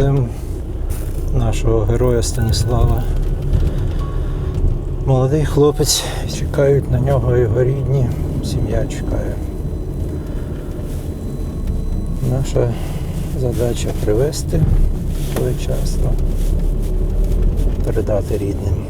веземо нашого героя Станіслава. Молодий хлопець, чекають на нього його рідні, сім'я чекає. Наша задача привезти своєчасно, передати рідним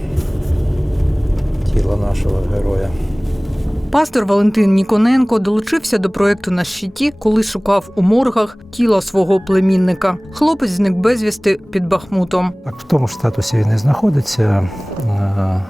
тіло нашого героя. Пастор Валентин Ніконенко долучився до проекту на щиті, коли шукав у моргах тіло свого племінника. Хлопець зник безвісти під Бахмутом. Так, в тому ж статусі він не знаходиться, е,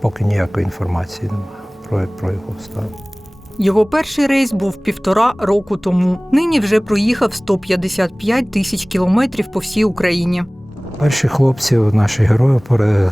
поки ніякої інформації немає про, його стан. Його перший рейс був півтора року тому. Нині вже проїхав 155 тисяч кілометрів по всій Україні. Перші хлопці, наші герої, е,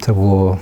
це було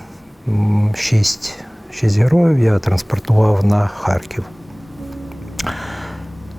шість, шість героїв, я транспортував на Харків.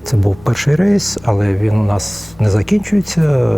Це був перший рейс, але він у нас не закінчується.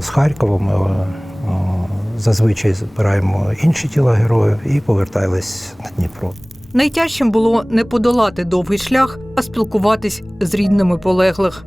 З Харкова ми е, зазвичай збираємо інші тіла героїв і повертались на Дніпро. Найтяжчим було не подолати довгий шлях, а спілкуватись з рідними полеглих.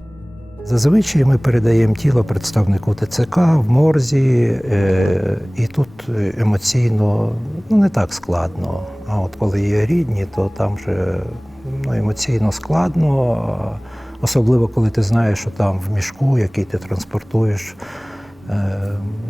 Зазвичай ми передаємо тіло представнику ТЦК в морзі, е, і тут емоційно ну, не так складно. А от коли є рідні, то там вже ну, емоційно складно, особливо коли ти знаєш, що там в мішку, який ти транспортуєш, е,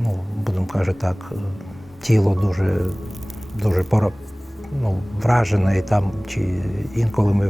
ну, будемо кажу так, е, тіло дуже, дуже ну, вражене, і там чи інколи ми,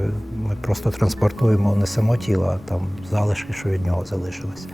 ми просто транспортуємо не само тіло, а там залишки, що від нього залишилось.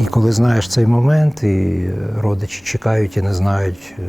І коли знаєш цей момент, і родичі чекають і не знають, е,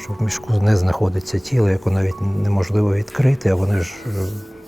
що в мішку не знаходиться тіло, яке навіть неможливо відкрити, а вони ж е,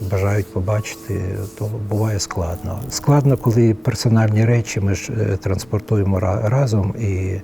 бажають побачити, то буває складно. Складно, коли персональні речі ми ж е, транспортуємо разом, і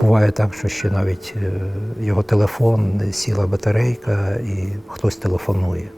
буває так, що ще навіть е, його телефон сіла батарейка, і хтось телефонує.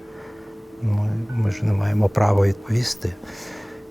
Ми, ми ж не маємо права відповісти.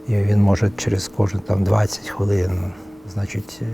І він може через кожен там 20 хвилин, значить, е,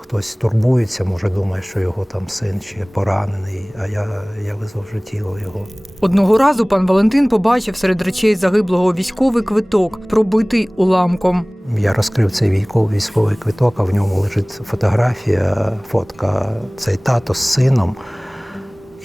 хтось турбується, може думає, що його там син ще поранений, а я, я визвав вже тіло його. Одного разу пан Валентин побачив серед речей загиблого військовий квиток, пробитий уламком. Я розкрив цей військовий військовий квиток, а в ньому лежить фотографія, фотка цей тато з сином.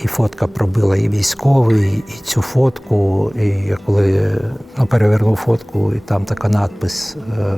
І фотка пробила і військовий, і цю фотку. І я коли ну, перевернув фотку, і там така надпис е,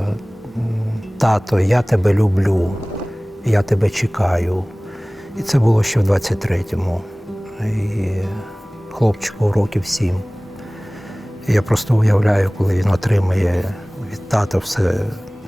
Тато, я тебе люблю, я тебе чекаю. І це було ще в 23-му. І хлопчику років сім. І я просто уявляю, коли він отримає від тата все,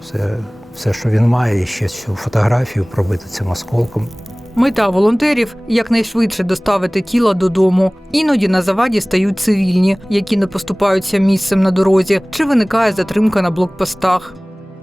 все, все, що він має, і ще цю фотографію пробити цим осколком. Мета волонтерів якнайшвидше доставити тіла додому. Іноді на заваді стають цивільні, які не поступаються місцем на дорозі, чи виникає затримка на блокпостах.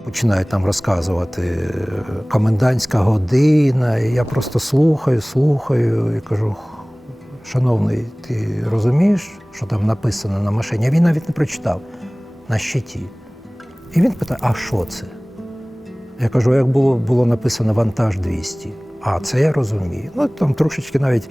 Починають нам розказувати е, комендантська година. І я просто слухаю, слухаю і кажу: шановний, ти розумієш, що там написано на машині? А він навіть не прочитав на щиті. І він питає: а що це? Я кажу, як було, було написано вантаж 200. А, це я розумію. Ну, там трошечки навіть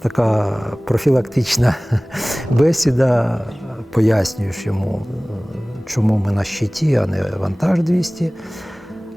така профілактична бесіда, пояснюєш йому, чому ми на щиті, а не вантаж 200.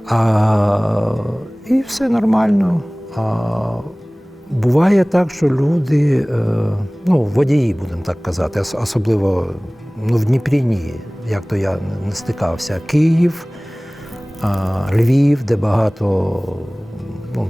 А, і все нормально. А, буває так, що люди, е, ну, водії, будемо так казати, особливо ну, в Дніпрі ні, як то я не стикався. Київ, Львів, де багато ну,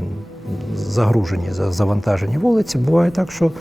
загружені, за- завантажені вулиці. Буває так, що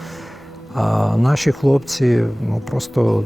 наші хлопці ну, просто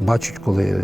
бачать, коли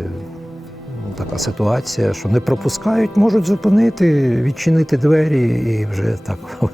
така ситуація, що не пропускають, можуть зупинити, відчинити двері і вже так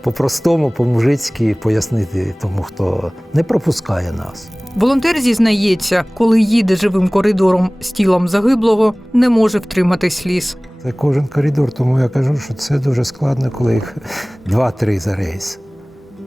по-простому, по-мужицьки пояснити тому, хто не пропускає нас. Волонтер зізнається, коли їде живим коридором з тілом загиблого, не може втримати сліз. Це кожен коридор, тому я кажу, що це дуже складно, коли їх два-три за рейс.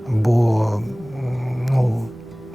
Бо ну,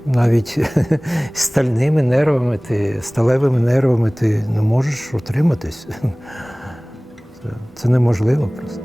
навіть стальними нервами, ти, сталевими нервами ти не можеш утриматись. Це, це неможливо просто.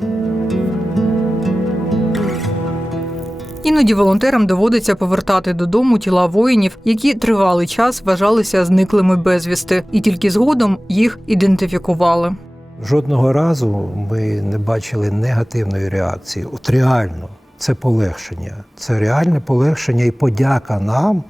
Іноді волонтерам доводиться повертати додому тіла воїнів, які тривалий час вважалися зниклими безвісти, і тільки згодом їх ідентифікували. Жодного разу ми не бачили негативної реакції. От реально, це полегшення. Це реальне полегшення і подяка нам,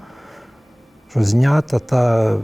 що знята та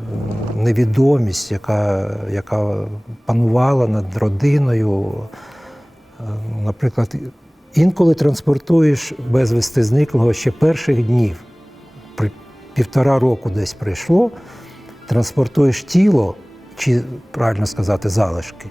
невідомість, яка, яка панувала над родиною. Е, Наприклад, інколи транспортуєш безвісти зниклого ще перших днів. Півтора року десь прийшло, транспортуєш тіло, чи правильно сказати, залишки.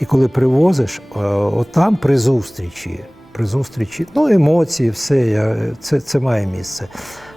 І коли привозиш, е, отам при зустрічі, при зустрічі, ну, емоції, все, я, це, це має місце.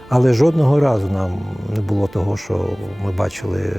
Але жодного разу нам не було того, що ми бачили,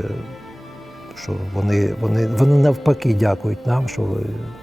що вони, вони, вони навпаки дякують нам, що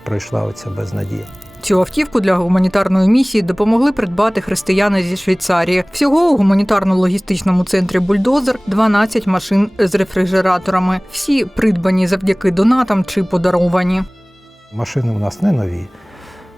пройшла оця безнадія. Цю автівку для гуманітарної місії допомогли придбати християни зі Швейцарії. Всього у гуманітарно-логістичному центрі Бульдозер 12 машин з рефрижераторами. Всі придбані завдяки донатам чи подаровані. Машини у нас не нові.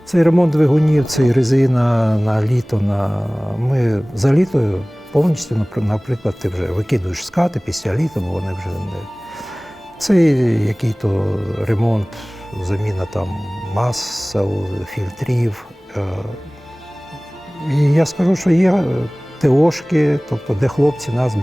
Це і ремонт двигунів, це резина на літо. На... Ми за літо повністю, наприклад, ти вже викидуєш скати після літа, бо вони вже не. Це який-то ремонт, заміна там масел, фільтрів. Е, І я скажу, що є е, ТОшки, тобто де хлопці нас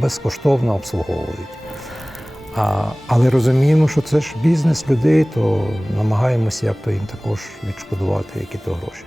безкоштовно обслуговують. А, але розуміємо, що це ж бізнес людей, то намагаємося як то їм також відшкодувати які-то гроші.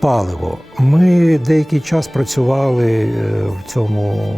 Паливо. Ми деякий час працювали е, в цьому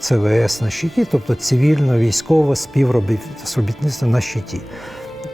ЦВС на щиті, тобто цивільно-військове співробітництво на щиті.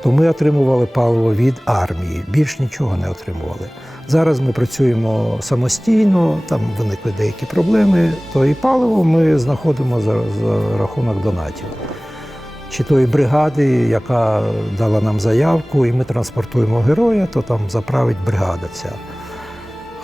То ми отримували паливо від армії, більш нічого не отримували. Зараз ми працюємо самостійно, там виникли деякі проблеми, то і паливо ми знаходимо за, за рахунок донатів. Чи тої бригади, яка дала нам заявку, і ми транспортуємо героя, то там заправить бригада ця.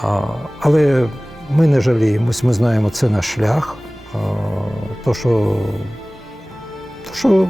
А, але ми не жаліємось, ми знаємо, це наш шлях. А, то, що, то, що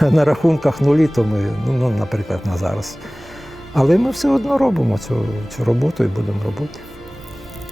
на рахунках нулі, то ми, ну, ну, наприклад, на зараз. Але ми все одно робимо цю, цю роботу і будемо робити.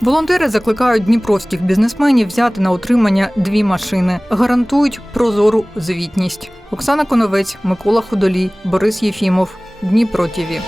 Волонтери закликають дніпровських бізнесменів взяти на утримання дві машини, гарантують прозору звітність. Оксана Коновець, Микола Худолій, Борис Єфімов, Дніпро ТІВІ.